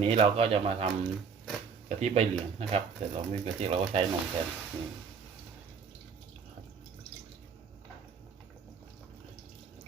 วันนี้เราก็จะมาทำกะทิใบเหลียงนะครับ แต่เราไม่มีกะทิเราก็ใช้นมแทนนี่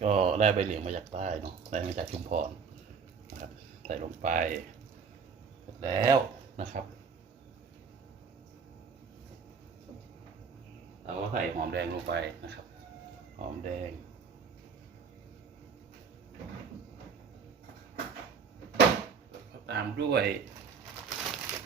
ก็ได้ใบเหลียงมาจากใต้เนาะได้มาจากชุมพรนะครับ ใส่ลงไปเสร็จแล้วนะครับเราก็ใส่หอมแดงลงไปนะครับ หอมแดง แล้วก็ ตามด้วย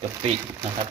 กะปินะครับ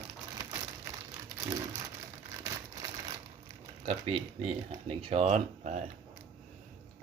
กะปินี่ฮะหนึ่งช้อนไป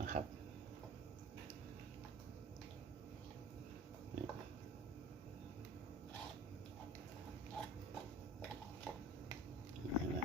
นะครับนี่นี่นะ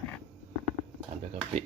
ทำด้วยกะปิ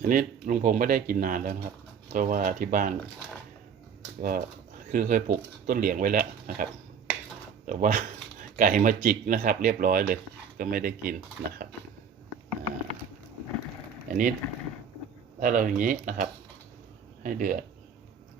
อันนี้ลุงพงษ์ไม่ได้กินนานแล้วนะครับเพราะว่าที่บ้าน ก็คือเคยปลูกต้นเหลียงไว้แล้วนะครับ แต่ว่าไก่มาจิกนะครับ เรียบร้อยเลย ก็ไม่ได้กินนะครับอันนี้ถ้าเราอย่างนี้นะครับ ให้เดือด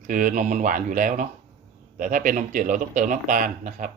คือนมมันหวานอยู่แล้วเนาะแต่ถ้าเป็นนมจืดเราต้องเติมน้ำตาลนะครับ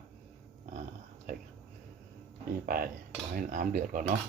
นี่ไปเราให้น้ำเดือดก่อนเนาะ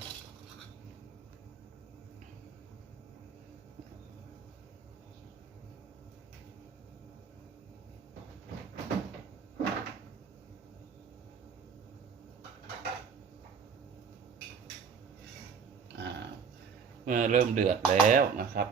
เมื่อเริ่มเดือดแล้วนะครับ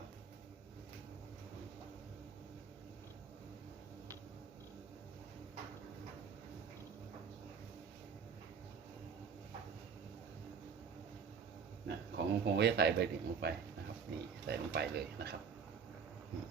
ของลุงพงษ์ก็จะใส่ใบเหลียงลงไปนะครับนี่ใส่ลงไปเลยนะครับ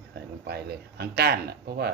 ใส่ลงไปเลยทั้งก้านนะเพราะว่า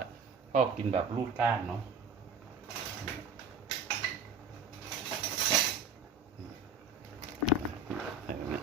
ชอบกินแบบรูดก้านเนาะใส่แบบนี้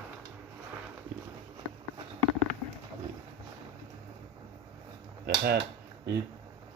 แต่ถ้า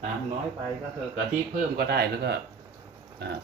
น้ำน้อยไปก็คือกะทิเพิ่มก็ได้แล้วก็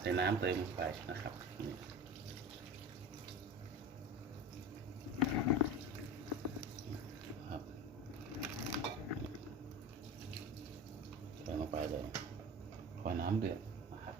ใส่น้ำเติมลงไปนะครับใส่ลงไปเลยคอยน้ำเดือดนะครับ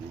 นี่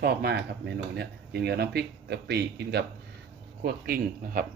ชอบมากครับ เมนูเนี้ยกินกับน้ำพริกกะปิกินกับคั่วกลิ้งนะครับ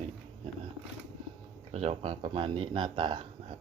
นี่นไหมก็จะออกมาประมาณนี้หน้าตานะครับ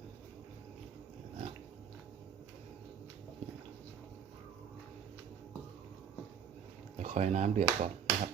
นะคอยน้ำเดือดก่อนนะครับ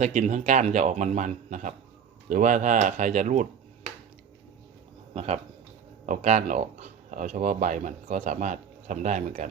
ถ้ากินทั้งก้านมันจะออกมันๆนะครับ หรือว่าถ้าใครจะรูดนะครับ เอาก้านออก เอาเฉพาะใบมันก็สามารถทำได้เหมือนกัน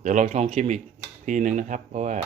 เดี๋ยวเราลองชิมอีกทีนึงนะครับ เพราะว่า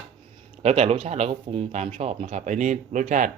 แล้วแต่รสชาติเราก็ปรุงตามชอบนะครับไอ้นี่รสชาติ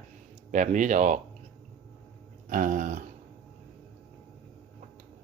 แบบนี้จะออกอ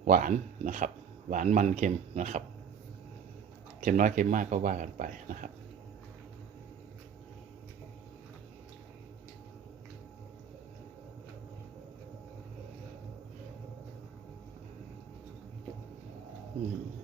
หวานนะครับ หวานมันเค็มนะครับ เค็มน้อยเค็มมากก็ว่ากันไปนะครับอืม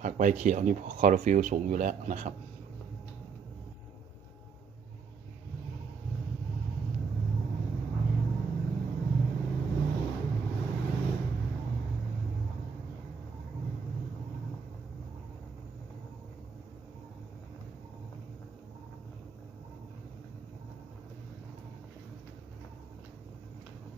ผักใบเขียวนี่คลอโรฟิลสูงอยู่แล้วนะครับ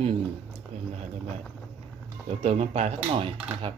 อืมเริ่มได้เริ่มได้เดี๋ยวเติมน้ำปลาสักหน่อยนะครับ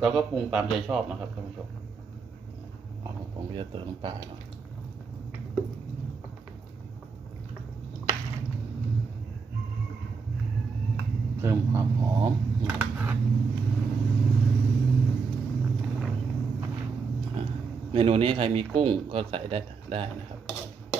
เราก็ปรุงตามใจชอบนะครับท่านผู้ชมผมก็จะเติมน้ำปลาเนาะเพิ่มความหอมอืมเมนูนี้ใครมีกุ้งก็ใส่ได้ได้นะครับ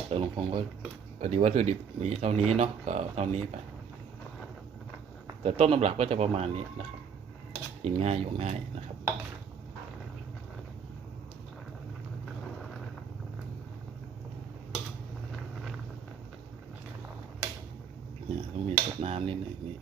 แต่หลวงพงก็ พอดีวัตถุดิบมีเท่านี้เนาะก็เท่านี้ไป แต่ต้นตำรับก็จะประมาณนี้นะครับกินง่ายอยู่ง่ายนะครับ เนี่ยต้องมีสดน้ำนิดหนึ่งนี่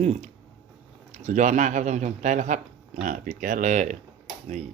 อืมสุดยอดมากครับท่านผู้ชมได้แล้วครับ อ่า ปิดแก๊สเลย นี่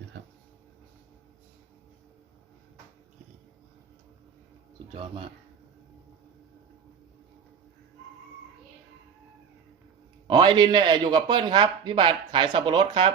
นะครับ สุดยอดมากอ๋อไอรินเนี่ยอยู่กับเปิ้ลครับพี่บัตรขายสับปะรดครับ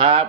ครับ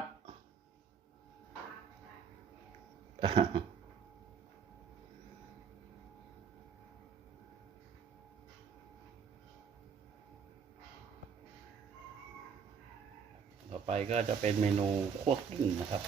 ไปก็จะเป็นเมนูคั่วกิ้งนะครับ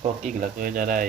คั่วกิ้งแล้วก็จะได้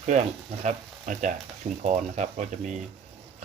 เครื่องนะครับ มาจากชุมพรนะครับ ก็จะมี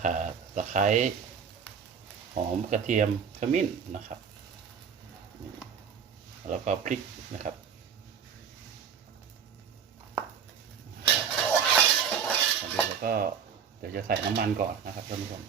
ข่าตะไคร้หอมกระเทียมขมิ้นนะครับ แล้วก็พริกนะครับแล้วก็เดี๋ยวจะใส่น้ำมันก่อนนะครับท่านผู้ชม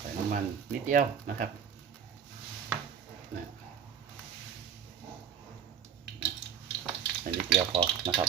ใส่น้ำมันนิดเดียวนะครับ อันนี้เดียวพอนะครับ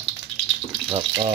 แล้วก็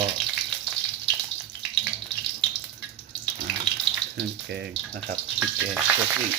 เครื่องแกงนะครับพริกแกงตัวกิ้ง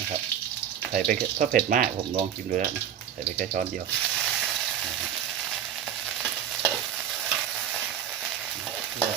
นะครับ ใส่ไปแค่ถ้าเผ็ดมากผมลองชิมดูแล้วนะใส่ไปแค่ช้อนเดียวนะครับเพื่อ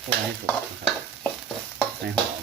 เพื่อให้สุกนะครับ ให้หอม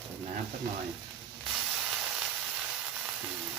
เติมน้ำสักหน่อยอืม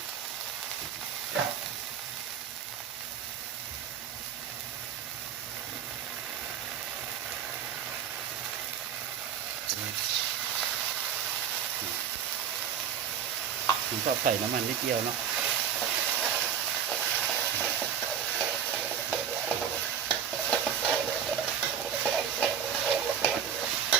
ผมชอบใส่น้ำมันนิดเดียวเนาะ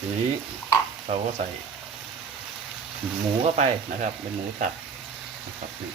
ทีนี้เราก็ใส่ หมูเข้าไปนะครับ เป็นหมูสับนะครับนี่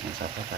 หมูสับเข้าไป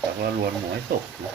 แล้วก็รวนหมูให้สุกนะ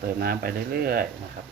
เติมน้ำไปเรื่อยๆนะครับ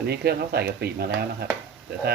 อันนี้เครื่องเขาใส่กะปิมาแล้วนะครับ แต่ถ้า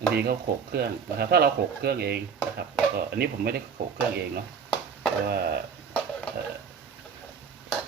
บางทีเขาโขลกเครื่องนะครับ ถ้าเราโขลกเครื่องเองนะครับแล้วก็อันนี้ผมไม่ได้โขลกเครื่องเองเนาะเพราะว่า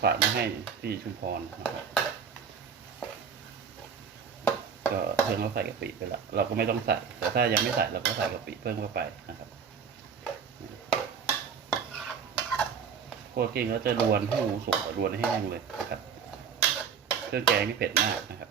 ฝากมาให้ที่ชุมพรนะครับก็เครื่องเขาใส่กะปิไปแล้วเราก็ไม่ต้องใส่ แต่ถ้ายังไม่ใส่เราก็ใส่กะปิเพิ่มเข้าไปนะครับคั่วกิ้งก็จะรวนให้หมูสุกรวนให้แห้งเลยนะครับ เครื่องแกงนี่เผ็ดมากนะครับ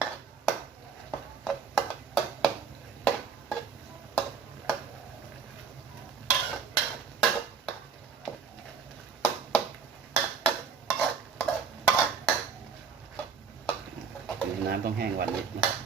ำ ต้องแห้งวันนี้นะครับ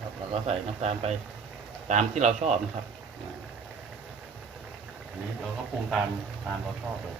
ครับเราก็ใส่น้ำตาลไปตามที่เราชอบนะครับอันนี้เราก็ปรุงตามตามเราชอบเลย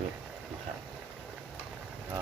นี่นะครับก็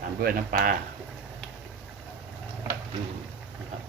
ตาม ด้วยน้ำปลาอืมนะครับ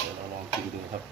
เดี๋ยวเราลองชิมดูครับ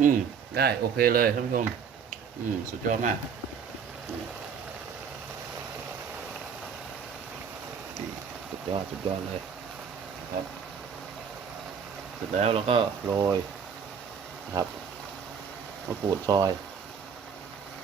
อืม ได้ โอเคเลยท่านผู้ชม อืม สุดยอดมากสุดยอด สุดยอดเลยครับ เสร็จแล้วเราก็โรยนะครับมะกรูดซอย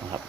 นะครับ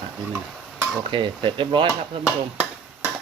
อะนิดนึงโอเค เสร็จเรียบร้อยครับท่านผู้ชม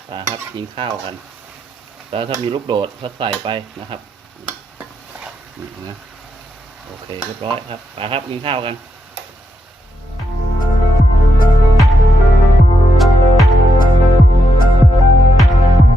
ไปครับกินข้าวกัน แล้วถ้ามีลูกโดดก็ใส่ไปนะครับนี่นะโอเคเรียบร้อยครับไปครับกินข้าวกัน